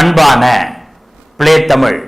அன்பான பிளே தமிழ்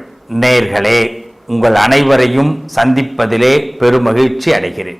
நேர்களே உங்கள் அனைவரையும் சந்திப்பதிலே பெருமகிழ்ச்சி அடைகிறேன்.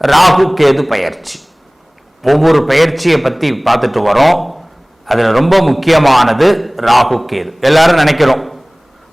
ராகு கேது பயிற்சி. ஒவ்வொரு பயிற்சியை பற்றி பார்த்துட்டு வரோம். அதில் ரொம்ப முக்கியமானது ராகு கேது. எல்லாரும் நினைக்கிறோம்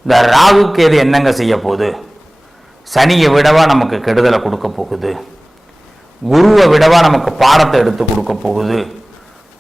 இந்த ராகு கேது என்னங்க செய்ய போகுது? சனியை விடவா நமக்கு கெடுதலை கொடுக்க போகுது? குருவை விடவா நமக்கு பாடத்தை எடுத்து கொடுக்க போகுது?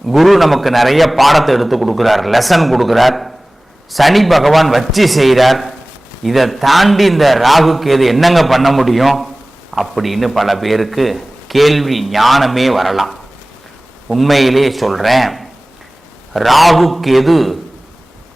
குரு நமக்கு நிறைய பாடத்தை எடுத்து கொடுக்குறார் லெசன் கொடுக்குறார். சனி பகவான் வச்சு செய்கிறார். இதை தாண்டி இந்த ராகு கேது என்னங்க பண்ண முடியும்? அப்படின்னு பல பேருக்கு கேள்வி ஞானமே வரலாம். உண்மையிலே சொல்கிறேன் ராகு கேது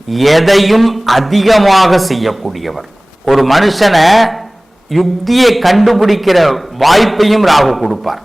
எதையும் அதிகமாக செய்யக்கூடியவர். ஒரு மனுஷனை யுக்தியை கண்டுபிடிக்கிற வாய்ப்பையும் ராகு கொடுப்பார்.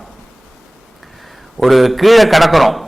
ஒரு கீழே கிடக்கிறோம்.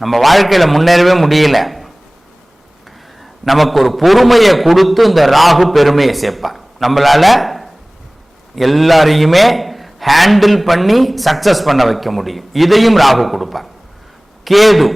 நம்ம வாழ்க்கையில் முன்னேறவே முடியல. நமக்கு ஒரு பொறுமையை கொடுத்து இந்த ராகு பெருமையை சேர்ப்பார். நம்மளால எல்லாரையுமே ஹேண்டில் பண்ணி சக்சஸ் பண்ண வைக்க முடியும். இதையும் ராகு கொடுப்பார். கேது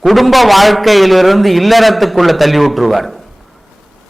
குடும்ப வாழ்க்கையிலிருந்து இல்லறத்துக்குள்ள தள்ளி விட்டுருவார்.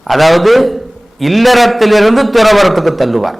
அதாவது இல்லறத்திலிருந்து துறவரத்துக்கு தள்ளுவார்.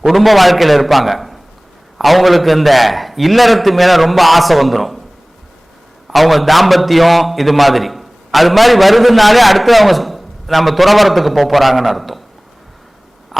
குடும்ப வாழ்க்கையில் இருப்பாங்க. அவங்களுக்கு இந்த இல்லறத்து மேலே ரொம்ப ஆசை வந்துடும் அவங்க தாம்பத்தியம் இது மாதிரி. அது மாதிரி வருதுனாலே அடுத்து அவங்க நம்ம துறவரத்துக்கு போக போகிறாங்கன்னு அர்த்தம்.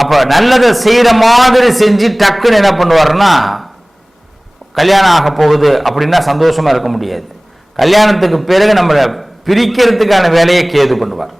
அப்போ நல்லதை செய்கிற மாதிரி செஞ்சு டக்குன்னு என்ன பண்ணுவாருன்னா கல்யாணம் ஆக போகுது அப்படின்னா சந்தோஷமாக இருக்க முடியாது. கல்யாணத்துக்கு பிறகு நம்மளை பிரிக்கிறதுக்கான வேலையை கேது பண்ணுவார்.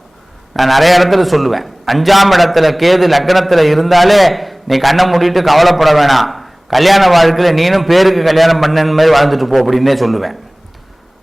நான் நிறைய இடத்துல சொல்லுவேன். அஞ்சாம் இடத்துல கேது லக்னத்தில் இருந்தாலே நீ கண்ணை மூடிட்டு கவலைப்பட வேணாம். கல்யாண வாழ்க்கையில் நீனும் பேருக்கு கல்யாணம் பண்ணன மாதிரி வாழ்ந்துட்டு போ அப்படின்னே சொல்லுவேன்.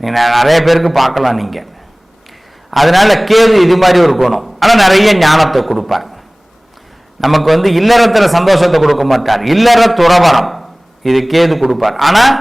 நீங்கள் நிறைய பேருக்கு பார்க்கலாம் நீங்கள் அதனால் கேது இது மாதிரி ஒரு குணம். ஆனால் நிறைய ஞானத்தை கொடுப்பார். நமக்கு வந்து இல்லறத்தில் சந்தோஷத்தை கொடுக்க மாட்டார். இல்லற துறவரம் இது கேது கொடுப்பார். ஆனால்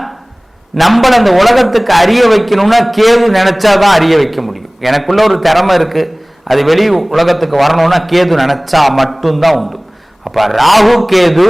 நம்மளை அந்த உலகத்துக்கு அறிய வைக்கணும்னா கேது நினைச்சாதான் அறிய வைக்க முடியும். எனக்குள்ள ஒரு திறமை இருக்கு. அது வெளி உலகத்துக்கு வரணும்னா கேது நினச்சா மட்டும்தான் உண்டு. அப்போ ராகு கேது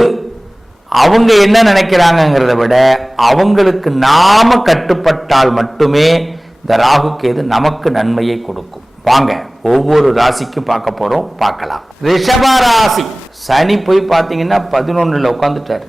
அவங்க என்ன நினைக்கிறாங்கங்கிறத விட அவங்களுக்கு நாம கட்டுப்பட்டால் மட்டுமே இந்த ராகு கேது நமக்கு நன்மையை கொடுக்கும். வாங்க ஒவ்வொரு ராசிக்கும் பார்க்க போறோம் பார்க்கலாம். ரிஷப ராசி. சனி போய் பார்த்தீங்கன்னா பதினொன்னுல உட்காந்துட்டாரு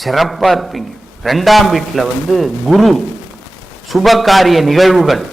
சிறப்பாக இருப்பீங்க. ரெண்டாம் வீட்டில் வந்து குரு சுபகாரிய நிகழ்வுகள்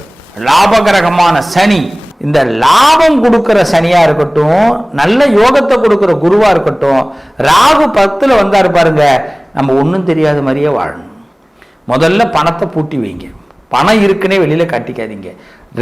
லாபகரகமான சனி இந்த லாபம் கொடுக்குற சனியா இருக்கட்டும் நல்ல யோகத்தை கொடுக்குற குருவா இருக்கட்டும் ராகு பத்துல வந்தாரு பாருங்க நம்ம ஒன்றும் தெரியாத மாதிரியே வாழணும். முதல்ல பணத்தை பூட்டி வைங்க. பணம் இருக்குன்னே வெளியில காட்டிக்காதீங்க.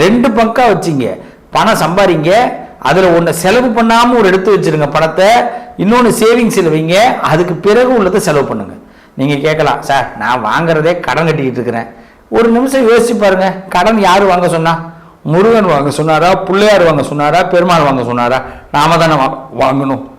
ரெண்டு பக்கம் வச்சிங்க. பணம் சம்பாதிங்க அதில் ஒன்று செலவு பண்ணாமல் ஒரு எடுத்து வச்சிருங்க பணத்தை. இன்னொன்று சேவிங்ஸில் வைங்க. அதுக்கு பிறகு உள்ளதை செலவு பண்ணுங்க. நீங்கள் கேட்கலாம் சார் நான் வாங்குறதே கடன் கட்டிக்கிட்டு இருக்கிறேன். ஒரு நிமிஷம் யோசிச்சு பாருங்க. கடன் யார் வாங்க சொன்னா? முருகன் வாங்க சொன்னாரா பிள்ளையார் வாங்க சொன்னாரா பெருமாள் வாங்க சொன்னாரா? நாம தானே வாங்கணும்.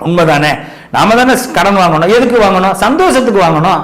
உண்மைதானே? நாம தானே கடன் வாங்கணும். எதுக்கு வாங்கணும்? சந்தோஷத்துக்கு வாங்கணும்.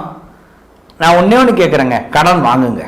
நான் ஒன்றே ஒன்று கேட்குறேங்க கடன் வாங்குங்க.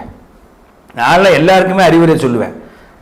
நான் எல்லாருக்குமே அறிவுரை சொல்லுவேன்.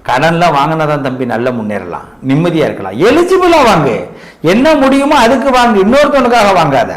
கடன்லாம் வாங்கினா தான் தம்பி நல்லா முன்னேறலாம். நிம்மதியாக இருக்கலாம். எலிஜிபிளாக வாங்கு. என்ன முடியுமோ அதுக்கு வாங்கு. இன்னொருத்தவனுக்காக வாங்காத.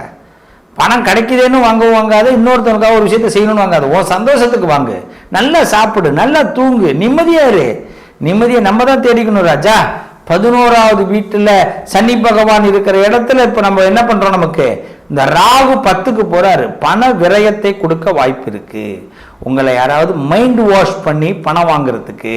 பணம் கிடைக்குதேன்னு வாங்கவும் வாங்காத இன்னொருத்தவனுக்காக ஒரு விஷயத்தை செய்யணும்னு வாங்காத. உன் சந்தோஷத்துக்கு வாங்கு. நல்லா சாப்பிடு நல்லா தூங்கு. நிம்மதியாக இரு. நிம்மதியை நம்ம தான் தேடிக்கணும் ராஜா. பதினோராவது வீட்டில் சனி பகவான் இருக்கிற இடத்துல இப்போ நம்ம என்ன பண்ணுறோம் நமக்கு? இந்த ராகு பத்துக்கு போறாரு. பண விரயத்தை கொடுக்க வாய்ப்பு இருக்கு. உங்களை யாராவது மைண்ட் வாஷ் பண்ணி பணம் வாங்குறதுக்கு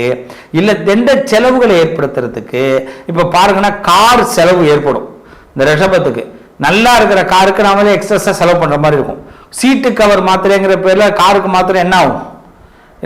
இல்லை தெண்ட செலவுகளை ஏற்படுத்துறதுக்கு இப்போ பாருங்கன்னா கார் செலவு ஏற்படும். இந்த ரிஷபத்துக்கு. நல்லா இருக்கிற காருக்கு நாமளே எக்ஸஸாக செலவு பண்ணுற மாதிரி இருக்கும். சீட்டு கவர் மாத்திரைங்கிற பேரில் காருக்கு மாத்திரை என்ன ஆகும்?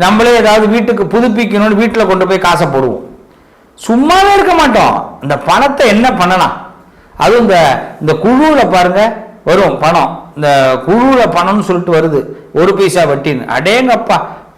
நம்மளே ஏதாவது வீட்டுக்கு புதுப்பிக்கணும்னு வீட்டில் கொண்டு போய் காசை போடுவோம். சும்மாவே இருக்க மாட்டோம். இந்த பணத்தை என்ன பண்ணலாம்? அதுவும் இந்த இந்த குழுவில் பாருங்கள் வரும் பணம். இந்த குழுவில் பணம்னு சொல்லிட்டு வருது. ஒரு பைசா வட்டின்னு. அடேங்கப்பா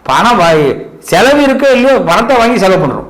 பணம் வாங்கி செலவு இருக்கோ இல்லையோ பணத்தை வாங்கி செலவு பண்ணுறோம்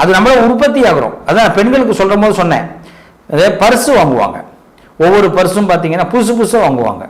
அது நம்மள உற்பத்தி ஆகிறோம். அதான் பெண்களுக்கு சொல்கிற போது சொன்னேன். அதே பர்ஸு வாங்குவாங்க. ஒவ்வொரு பர்ஸும் பார்த்தீங்கன்னா புதுசு புதுசாக வாங்குவாங்க.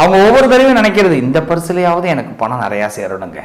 அவங்க ஒவ்வொரு தடவையும் நினைக்கிறது இந்த பர்சுலையாவது எனக்கு பணம் நிறையா சேரணுங்க.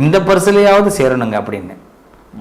இந்த பர்சுலையாவது சேரணுங்க அப்படின்னு.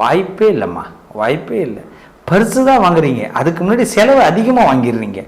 வாய்ப்பே இல்லைம்மா. வாய்ப்பே இல்லை. பர்ஸு தான் வாங்குறீங்க. அதுக்கு முன்னாடி செலவு அதிகமாக வாங்கிடுறீங்க.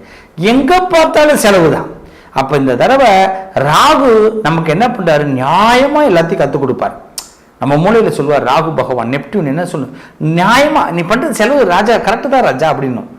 எங்கே பார்த்தாலும் செலவு தான் அப்போ இந்த தடவை ராகு நமக்கு என்ன பண்ணுறாரு நியாயமாக எல்லாத்தையும் கற்றுக் கொடுப்பார். நம்ம மூலையில் சொல்லுவார் ராகு பகவான் நெப்டியூன் என்ன சொல்லு நியாயமாக நீ பண்ணுறது செலவு ராஜா கரெக்டு தான் ராஜா அப்படின்னும்.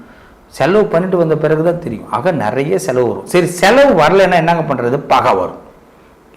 செலவு பண்ணிட்டு வந்த பிறகு தான் தெரியும். ஆக நிறைய செலவு வரும். சரி செலவு வரலைன்னா என்னங்க பண்ணுறது பகை வரும்.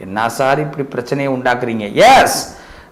என்ன சார் இப்படி பிரச்சனையை உண்டாக்குறீங்க? எஸ்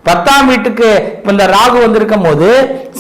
பத்தாம் வீட்டுக்கு இப்போ இந்த ராகு வந்திருக்கும் போது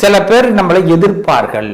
சில பேர் நம்மளை எதிர்ப்பார்கள்.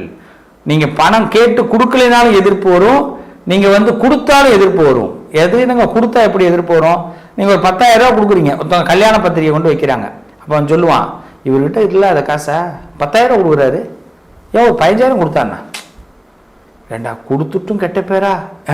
நீங்கள் பணம் கேட்டு கொடுக்கலைனாலும் எதிர்ப்பு வரும். நீங்கள் வந்து கொடுத்தாலும் எதிர்ப்பு வரும். எது நீங்கள் கொடுத்தா எப்படி எதிர்ப்பு வரும்? நீங்கள் ஒரு பத்தாயிரம் ரூபா கொடுக்குறீங்க. ஒருத்தவங்க கல்யாண பத்திரிகை கொண்டு வைக்கிறாங்க. அப்போ அவன் சொல்லுவான் இவர்கிட்ட இல்லை அதை காசை பத்தாயிரம் ரூபாய் கொடுக்குறாரு. ஏன் ஒரு பதினஞ்சாயிரம் கொடுத்தாண்ணா ஏண்டா கொடுத்துட்டும் கெட்ட பேரா?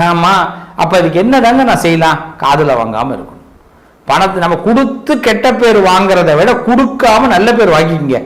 ஏமா அப்போ அதுக்கு இதுக்கு என்னதாங்க நான் செய்யலாம்? காதில் வாங்காமல் இருக்கணும். பணத்தை நம்ம கொடுத்து கெட்ட பேர் வாங்குறத விட கொடுக்காம நல்ல பேர் வாங்கிக்கிங்க.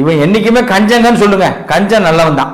இவன் என்றைக்குமே கஞ்சங்கன்னு சொல்லுங்க. கஞ்சன் நல்லவன் தான்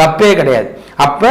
தப்பே கிடையாது. அப்போ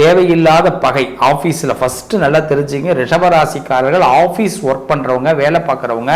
தேவையில்லாத பகை. ஆஃபீஸில் ஃபஸ்ட்டு நல்லா தெரிஞ்சுங்க. ரிஷபராசிக்காரர்கள் ஆஃபீஸ் ஒர்க் பண்ணுறவங்க வேலை பார்க்குறவங்க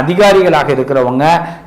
அதிகாரிகளாக இருக்கிறவங்க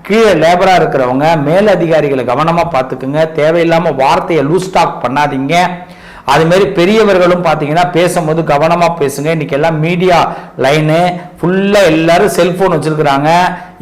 கீழே லேபராக இருக்கிறவங்க மேல் அதிகாரிகளை கவனமாக பார்த்துக்குங்க. தேவையில்லாமல் வார்த்தையை லூஸ் ஸ்டாக் பண்ணாதீங்க. அதுமாரி பெரியவர்களும் பார்த்தீங்கன்னா பேசும்போது கவனமாக பேசுங்க. இன்றைக்கி எல்லாம் மீடியா லைனு ஃபுல்லாக எல்லாரும் செல்ஃபோன் வச்சுருக்குறாங்க.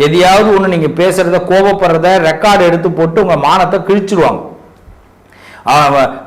எதையாவது ஒன்று நீங்கள் பேசுகிறத கோபப்படுறத ரெக்கார்டு எடுத்து போட்டு உங்கள் மானத்தை கிழிச்சிடுவாங்க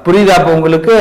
புரியுதா அப்போ உங்களுக்கு?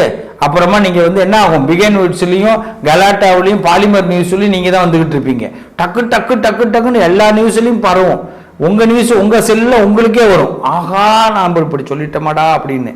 அப்புறமா நீங்கள் வந்து என்ன ஆகும்? பிகன் வீட்ஸ்லையும் கலாட்டாவிலையும் பாலிமர் நியூஸ்லையும் நீங்கள் தான் வந்துக்கிட்டு இருப்பீங்க. டக்கு டக்கு டக்கு டக்குன்னு எல்லா நியூஸ்லையும் பரவும். உங்கள் நியூஸ் உங்கள் செல்லில் உங்களுக்கே வரும். ஆஹா நாம் இப்படி சொல்லிட்டோமாடா அப்படின்னு.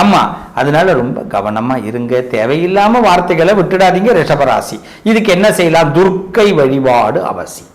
ஆமாம் அதனால ரொம்ப கவனமாக இருங்க. தேவையில்லாமல் வார்த்தைகளை விட்டுடாதீங்க ரிஷபராசி. இதுக்கு என்ன செய்யலாம்? துர்க்கை வழிபாடு அவசியம்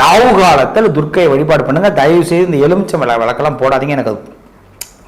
ராகு காலத்தில் துர்க்கை வழிபாடு பண்ணுங்க. தயவு செய்து இந்த எலுமிச்சம் விளக்கெல்லாம் போடாதீங்க. எனக்கு அது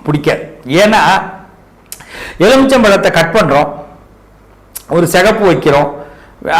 பிடிக்காது. ஏன்னா எலுமிச்சம்பழத்தை கட் பண்ணுறோம் ஒரு சிகப்பு வைக்கிறோம்.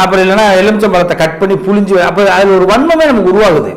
அப்புறம் இல்லைன்னா எலுமிச்சம்பழத்தை கட் பண்ணி புளிஞ்சு அப்போ அதில் ஒரு வன்மமே நமக்கு உருவாகுது.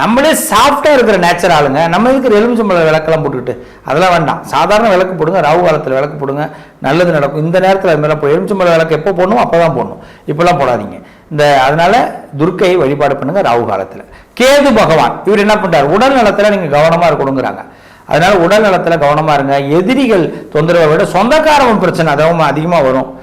நம்மளே சாஃப்டாக இருக்கிற நேச்சர் ஆளுங்க நம்ம இருக்கிற எலுமிச்சம்பழ விளக்கெல்லாம் போட்டுக்கிட்டு? அதெல்லாம் வேண்டாம். சாதாரண விளக்கு போடுங்க ராகு காலத்தில் விளக்கு போடுங்க நல்லது நடக்கும். இந்த நேரத்தில் அது மாதிரிலாம் போ எலுமிச்சம்பழ விளக்கு எப்போ போடணும் அப்போ தான் போடணும். இப்போல்லாம் போடாதீங்க. இந்த அதனால துர்க்கையை வழிபாடு பண்ணுங்கள் ராகு காலத்தில். கேது பகவான் இவர் என்ன பண்ணுறாரு உடல் நலத்தில் நீங்கள் கவனமாக இருக்கணுங்கிறாங்க. அதனால உடல் நலத்தில் கவனமாக இருங்க. எதிரிகள் தொந்தரவை விட சொந்தக்காரவன் பிரச்சனை அதிகமாக அதிகமாக வரும்.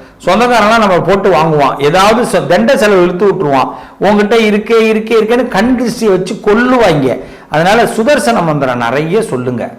சொந்தக்காரன்லாம் நம்ம போட்டு வாங்குவான். ஏதாவது தண்ட செலவு இழுத்து விட்டுருவான். உங்ககிட்ட இருக்கே இருக்கே இருக்கேன்னு கண் திருஷ்டி வச்சு கொல்லுவாங்க. அதனால சுதர்சன மந்திரம் நிறைய சொல்லுங்க.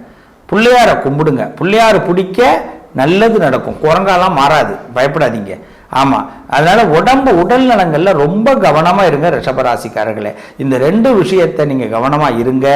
பிள்ளையாரை கும்பிடுங்க. பிள்ளையாரை பிடிக்க நல்லது நடக்கும். குரங்காலாம் மாறாது. பயப்படாதீங்க. ஆமாம் அதனால் உடம்பு உடல் நலங்களில் ரொம்ப கவனமாக இருங்க ரிஷபராசிக்காரர்களே. இந்த ரெண்டு விஷயத்தை நீங்கள் கவனமாக இருங்க.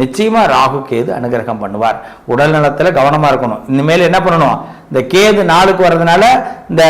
நிச்சயமாக ராகு கேது அனுகிரகம் பண்ணுவார். உடல் நலத்தில் கவனமாக இருக்கணும். இனிமேல் என்ன பண்ணணும்? இந்த கேது நாளுக்கு வர்றதுனால இந்த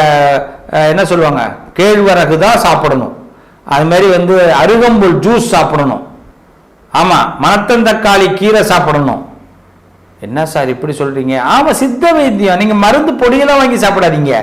என்ன சொல்லுவாங்க? கேழ்வரகு தான் சாப்பிடணும் அதுமாரி வந்து அருகம்புல் ஜூஸ் சாப்பிடணும். ஆமாம் மணத்தந்தக்காளி கீரை சாப்பிடணும். என்ன சார் இப்படி சொல்றீங்க? ஆமாம் சித்த வைத்தியம். நீங்கள் மருந்து பொடியெல்லாம் வாங்கி சாப்பிடாதீங்க.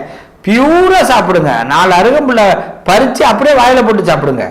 பியூராக சாப்பிடுங்க. நாலு அருகம்புள்ள பறித்து அப்படியே வாயில் போட்டு சாப்பிடுங்க.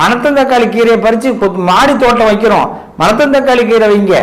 மணத்தந்தக்காளி கீரையை பறித்து மாடி தோட்டம் வைக்கிறோம். மணத்தந்தக்காளி கீரை வைங்க.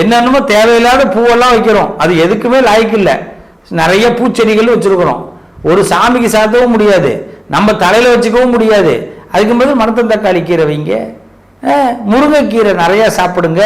என்னென்னமோ தேவையில்லாத பூவெல்லாம் வைக்கிறோம். அது எதுக்குமே லாய்க்கு இல்லை. நிறைய பூச்செடிகள் வச்சுருக்குறோம். ஒரு சாமிக்கு சாத்தவும் முடியாது. நம்ம தலையில் வச்சுக்கவும் முடியாது. அதுக்கு போது மணத்தந்தக்காளி கீரை வைங்க. முருங்கைக்கீரை நிறையா சாப்பிடுங்க.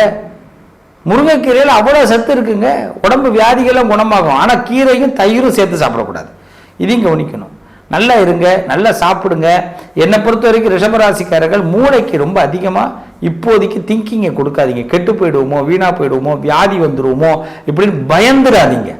முருங்கைக்கீரையில் அவ்வளோ சத்து இருக்குங்க. உடம்பு வியாதிகள்லாம் குணமாகும். ஆனால் கீரையும் தயிரும் சேர்த்து சாப்பிடக்கூடாது. இதையும் கவனிக்கணும். நல்லா இருங்க நல்லா சாப்பிடுங்க. என்னை பொறுத்த வரைக்கும் ரிஷபராசிக்காரர்கள் மூளைக்கு ரொம்ப அதிகமாக இப்போதைக்கு திங்கிங்கை கொடுக்காதீங்க. கெட்டு போயிடுவோமோ வீணாக போயிடுவோமோ வியாதி வந்துடுவோமோ இப்படின்னு பயந்துடாதீங்க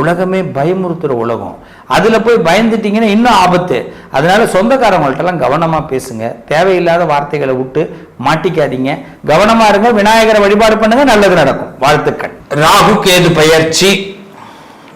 உலகமே பயமுறுத்துகிற உலகம். அதில் போய் பயந்துட்டீங்கன்னா இன்னும் ஆபத்து. அதனால சொந்தக்காரங்கள்ட்டெல்லாம் கவனமாக பேசுங்க. தேவையில்லாத வார்த்தைகளை விட்டு மாட்டிக்காதீங்க. கவனமாக இருங்க விநாயகரை வழிபாடு பண்ணுங்க நல்லது நடக்கும். வாழ்த்துக்கள். ராகு கேது பயிற்சி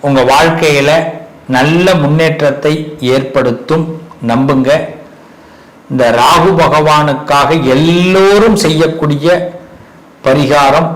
உங்கள் வாழ்க்கையில் நல்ல முன்னேற்றத்தை ஏற்படுத்தும் நம்புங்க. இந்த ராகு பகவானுக்காக எல்லோரும் செய்யக்கூடிய பரிகாரம்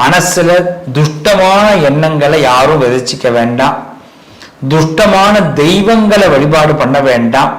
மனசுல துஷ்டமான எண்ணங்களை யாரும் விதைச்சிக்க வேண்டாம். துஷ்டமான தெய்வங்களை வழிபாடு பண்ண வேண்டாம்.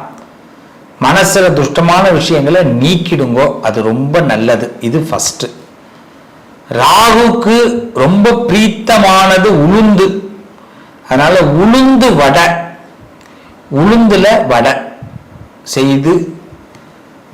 மனசுல துஷ்டமான விஷயங்களை நீக்கிடுங்கோ அது ரொம்ப நல்லது. இது ஃபஸ்ட்டு ராகுக்கு ரொம்ப பிரீத்தமானது உளுந்து. அதனால உளுந்து வடை உளுந்துல வடை செய்து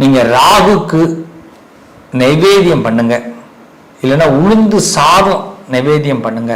நீங்க ராகுக்கு நைவேத்தியம் பண்ணுங்க. இல்லைன்னா உளுந்து சாதம் நைவேத்தியம் பண்ணுங்க.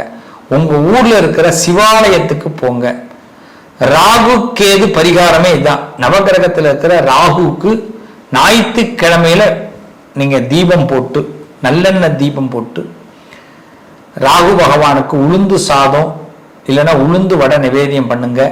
உங்க ஊர்ல இருக்கிற சிவாலயத்துக்கு போங்க. ராகு கேது பரிகாரமே இதுதான் நவகிரகத்தில் இருக்கிற ராகுக்கு ஞாயிற்றுக்கிழமையில நீங்கள் தீபம் போட்டு நல்லெண்ணெய் தீபம் போட்டு ராகு பகவானுக்கு உளுந்து சாதம் இல்லைன்னா உளுந்து வடை நிவேதியம் பண்ணுங்க.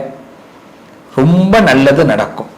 ரொம்ப நல்லது நடக்கும்.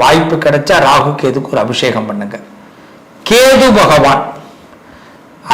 வாய்ப்பு கிடைச்சா ராகு கேதுக்கு ஒரு அபிஷேகம் பண்ணுங்க. கேது பகவான்.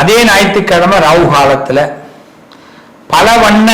அதே ஞாயிற்றுக்கிழமை ராகு காலத்தில் பல வண்ண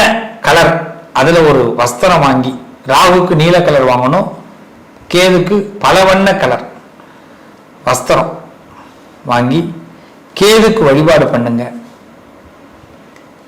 கலர் அதில் ஒரு வஸ்திரம் வாங்கி ராகுக்கு நீல கலர் வாங்கணும் கேதுக்கு பல வண்ண கலர் வஸ்திரம் வாங்கி கேதுக்கு வழிபாடு பண்ணுங்க.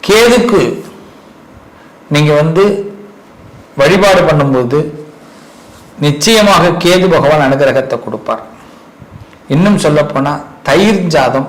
கேதுக்கு நீங்கள் வந்து வழிபாடு பண்ணும்போது நிச்சயமாக கேது பகவான் அனுகிரகத்தை கொடுப்பார். இன்னும் சொல்லப்போனால் தயிர் ஜாதம்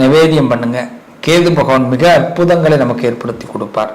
நிவேதியம் பண்ணுங்க. கேது பகவான் மிக அற்புதங்களை நமக்கு ஏற்படுத்தி கொடுப்பார்.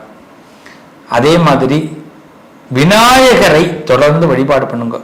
அதே மாதிரி விநாயகரை தொடர்ந்து வழிபாடு பண்ணுங்க.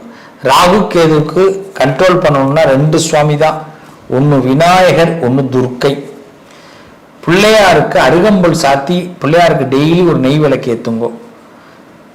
ராகு கேதுவுக்கு கண்ட்ரோல் பண்ணணும்னா ரெண்டு சுவாமி தான் ஒன்று விநாயகர் ஒன்று துர்க்கை. பிள்ளையாருக்கு அருகம்புல் சாத்தி பிள்ளையாருக்கு டெய்லி ஒரு நெய் விளக்கு ஏற்றுங்கோ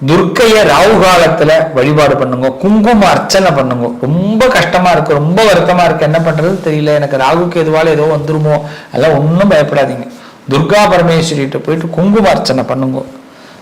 துர்க்கைய ராகு காலத்துல வழிபாடு பண்ணுங்க. குங்கும அர்ச்சனை பண்ணுங்க. ரொம்ப கஷ்டமா இருக்கு ரொம்ப வருத்தமா இருக்கு. என்ன பண்றது தெரியல. எனக்கு ராகு எதுவால ஏதோ வந்துருமோ. அதெல்லாம் ஒன்றும் பயப்படாதீங்க. துர்கா பரமேஸ்வரிட்ட போயிட்டு குங்கும அர்ச்சனை பண்ணுங்க.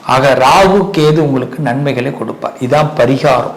ஆக ராகு கேது உங்களுக்கு நன்மைகளை கொடுப்பார். இதான் பரிகாரம்.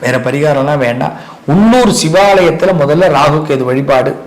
வேற பரிகாரம்லாம் வேண்டாம். உள்ளூர் சிவாலயத்துல முதல்ல ராகு கேது வழிபாடு.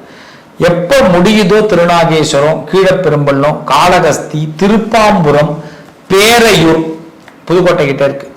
எப்ப முடியுதோ திருநாகேஸ்வரம் கீழப்பெரும்பள்ளம் காளகஸ்தி திருப்பாம்புரம் பேரையூர் புதுக்கோட்டை கிட்ட இருக்கு.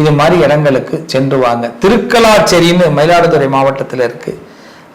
இது மாதிரி இடங்களுக்கு சென்று வாங்க. திருக்கலாச்சேரின்னு மயிலாடுதுறை மாவட்டத்தில் இருக்கு.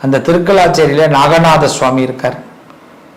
அந்த திருக்கலாச்சேரியில நாகநாத சுவாமி இருக்கார்.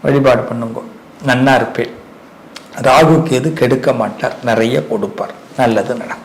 வழிபாடு பண்ணுங்க. நன்னா இருப்பேன். ராகுக்கு எது கெடுக்க மாட்டார். நிறைய கொடுப்பார். நல்லது நடக்கும்.